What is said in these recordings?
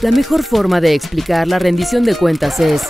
La mejor forma de explicar la rendición de cuentas es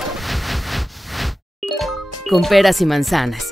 con peras y manzanas.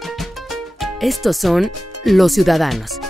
Estos son los ciudadanos,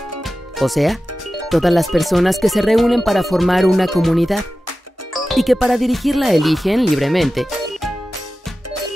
o sea, todas las personas que se reúnen para formar una comunidad y que para dirigirla eligen libremente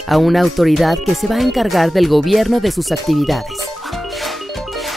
a una autoridad que se va a encargar del gobierno de sus actividades.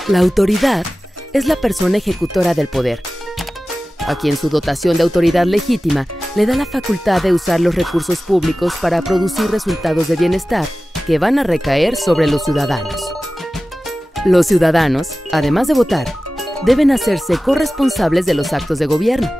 La autoridad es la persona ejecutora del poder, a quien su dotación de autoridad legítima le da la facultad de usar los recursos públicos para producir resultados de bienestar que van a recaer sobre los ciudadanos. Los ciudadanos, además de votar, deben hacerse corresponsables de los actos de gobierno,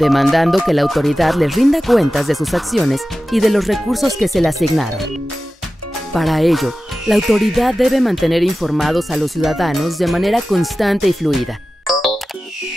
demandando que la autoridad les rinda cuentas de sus acciones y de los recursos que se le asignaron. Para ello, la autoridad debe mantener informados a los ciudadanos de manera constante y fluida.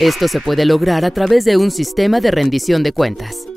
Esto se puede lograr a través de un sistema de rendición de cuentas.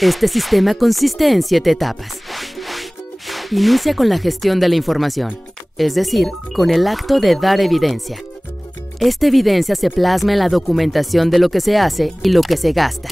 Este sistema consiste en siete etapas. Inicia con la gestión de la información, es decir, con el acto de dar evidencia. Esta evidencia se plasma en la documentación de lo que se hace y lo que se gasta.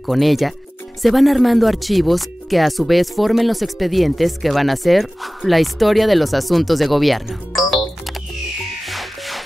Con ella, se van armando archivos que a su vez formen los expedientes que van a ser la historia de los asuntos de gobierno.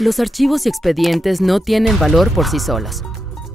Los archivos y expedientes no tienen valor por sí solos.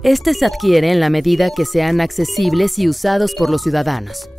Este se adquiere en la medida que sean accesibles y usados por los ciudadanos.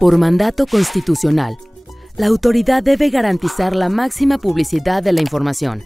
Por mandato constitucional, la autoridad debe garantizar la máxima publicidad de la información.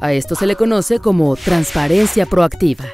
A esto se le conoce como transparencia proactiva.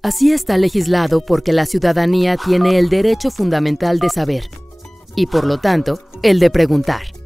Así está legislado porque la ciudadanía tiene el derecho fundamental de saber y por lo tanto el de preguntar.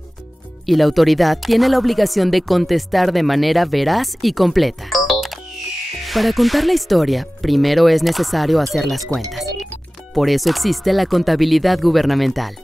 Y la autoridad tiene la obligación de contestar de manera veraz y completa. Para contar la historia, primero es necesario hacer las cuentas. Por eso existe la contabilidad gubernamental.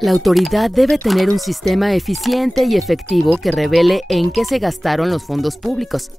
La autoridad debe tener un sistema eficiente y efectivo que revele en qué se gastaron los fondos públicos,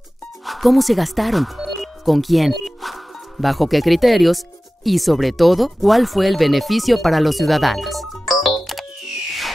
cómo se gastaron, con quién, bajo qué criterios y sobre todo cuál fue el beneficio para los ciudadanos.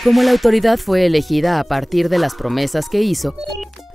Como la autoridad fue elegida a partir de las promesas que hizo,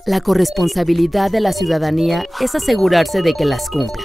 la corresponsabilidad de la ciudadanía es asegurarse de que las cumpla.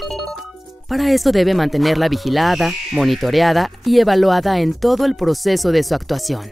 Para eso debe mantenerla vigilada, monitoreada y evaluada en todo el proceso de su actuación.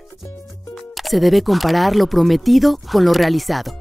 Se debe comparar lo prometido con lo realizado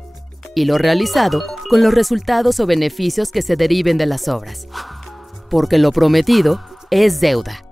y lo realizado con los resultados o beneficios que se deriven de las obras porque lo prometido es deuda.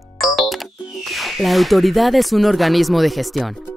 La autoridad es un organismo de gestión.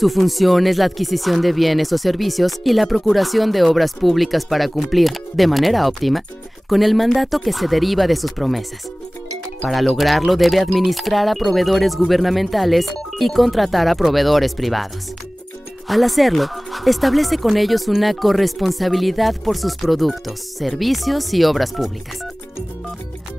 Su función es la adquisición de bienes o servicios y la procuración de obras públicas para cumplir, de manera óptima, con el mandato que se deriva de sus promesas. Para lograrlo debe administrar a proveedores gubernamentales y contratar a proveedores privados. Al hacerlo, establece con ellos una corresponsabilidad por sus productos, servicios y obras públicas.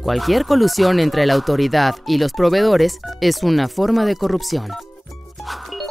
Cualquier colusión entre la autoridad y los proveedores es una forma de corrupción.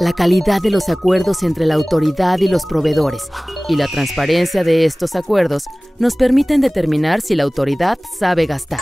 La calidad de los acuerdos entre la autoridad y los proveedores y la transparencia de estos acuerdos nos permiten determinar si la autoridad sabe gastar.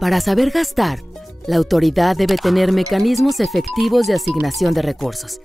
Para saber gastar, la autoridad debe tener mecanismos efectivos de asignación de recursos.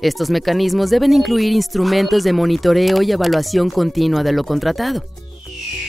Estos mecanismos deben incluir instrumentos de monitoreo y evaluación continua de lo contratado.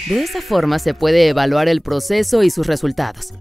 De esa forma se puede evaluar el proceso y sus resultados.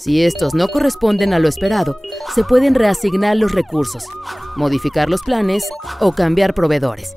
Si estos no corresponden a lo esperado, se pueden reasignar los recursos, modificar los planes o cambiar proveedores.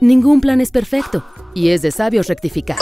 Ningún plan es perfecto y es de sabios rectificar.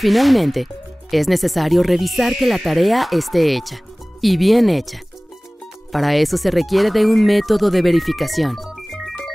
Finalmente, es necesario revisar que la tarea esté hecha, y bien hecha. Para eso se requiere de un método de verificación,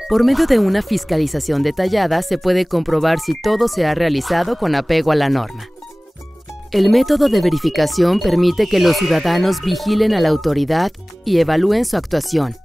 por medio de una fiscalización detallada se puede comprobar si todo se ha realizado con apego a la norma. El método de verificación permite que los ciudadanos vigilen a la autoridad y evalúen su actuación,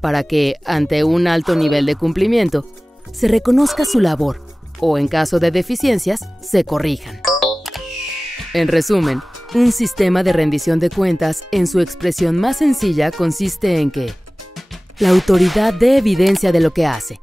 para que, ante un alto nivel de cumplimiento, se reconozca su labor o, en caso de deficiencias, se corrijan. En resumen, un sistema de rendición de cuentas, en su expresión más sencilla, consiste en que la autoridad dé evidencia de lo que hace,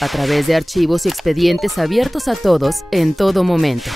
a través de archivos y expedientes abiertos a todos en todo momento,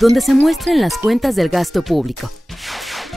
donde se muestren las cuentas del gasto público,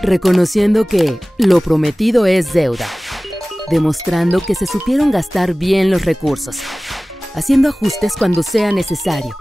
reconociendo que lo prometido es deuda, demostrando que se supieron gastar bien los recursos, haciendo ajustes cuando sea necesario,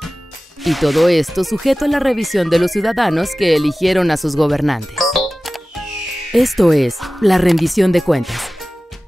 Y todo esto sujeto a la revisión de los ciudadanos que eligieron a sus gobernantes. Esto es la rendición de cuentas.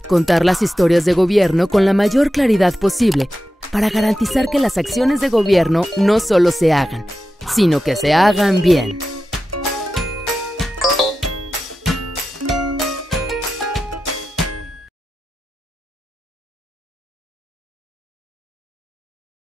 Contar las historias de gobierno con la mayor claridad posible para garantizar que las acciones de gobierno no solo se hagan, sino que se hagan bien.